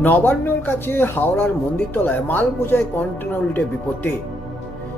নবান্নর কাছে হাওড়ার মন্দিরতলায় মাল বোঝায় কন্টেনার উল্টে বিপত্তি।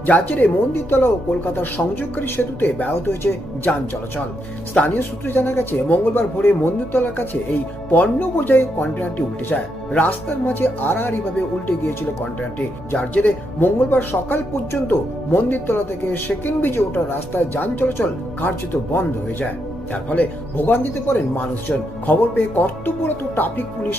যার জেরে মন্দিরতলা ও কলকাতার সংযোগকারী সেতুতে ব্যাহত হয়েছে যান চলাচল। স্থানীয় সূত্রে জানা গেছে, মঙ্গলবার ভোরে মন্দিরতলার কাছে এই পণ্য বোঝাই কন্টেনারটি উল্টে যায়। রাস্তার মাঝে আড়াআড়ি ভাবে উল্টে গিয়েছিল কন্টেনারটি। যার জেরে মঙ্গলবার সকাল পর্যন্ত মন্দিরতলা থেকে সেকেন্ড ব্রিজে ওঠা রাস্তায় যান চলাচল কার্যত বন্ধ হয়ে যায়। যার ফলে ভোগান্তিতে পড়েন মানুষজন। খবর পেয়ে কর্তব্যরত ট্রাফিক পুলিশ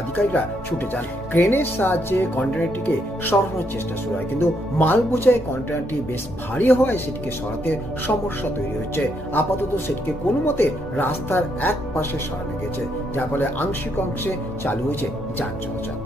আধিকারিকরা ছুটে যান। ক্রেনের সাহায্যে কন্টেনারটিকে সরানোর চেষ্টা শুরু হয়, কিন্তু মাল বোঝায় কন্টেনারটি বেশ ভারী হওয়ায় সেটিকে সরাতে সমস্যা তৈরি হচ্ছে। আপাতত সেটিকে কোনো মতে রাস্তার এক পাশে সরানো গেছে যার ফলে আংশিক অংশে চালু হয়েছে যান চলাচল।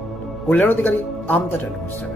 কল্যাণ অধিকারী, আমতা টেলিভিশন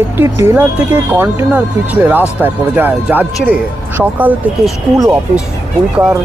একটি ট্রেলার থেকে কন্টেনার পিছলে রাস্তায় পড়ে যায়। যার জেরে সকাল থেকে স্কুল অফিস পরিকার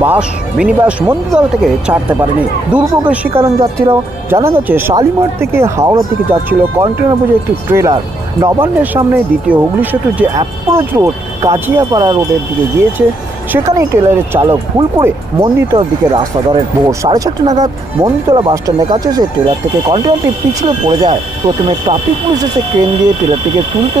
বাস মিনি বাস মন্দিরতল থেকে ছাড়তে পারেনি। দুর্ভোগের শিকার হন যাত্রীরাও জানা গেছে, শালিমার থেকে হাওড়া থেকে যাচ্ছিল কন্টেনার বোঝে একটি ট্রেলার। নবান্নের সামনে দ্বিতীয় হুগলি সেতুর যে অ্যাপ্রোচ রোড, কাজিয়াপাড়া রোডের দিকে গিয়েছে, সেখানেই ট্রেলারের চালক ভুল করে মন্দিরতলার দিকে রাস্তা ধরেন। ভোর সাড়ে চারটে নাগাদ মন্দিরতলা বাস স্ট্যান্ডের কাছে সে ট্রেলার থেকে কন্টেনারটি পিছলে পড়ে যায়। প্রথমে ট্রাফিক পুলিশ এসে ক্রেন দিয়ে ট্রেলারটিকে তুলতে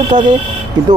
থাকে, কিন্তু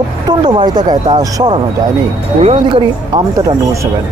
অত্যন্ত ভারী থাকায় তা সরানো যায়নি। কল্যাণ অধিকারী আমতা টান্ডু সেভেন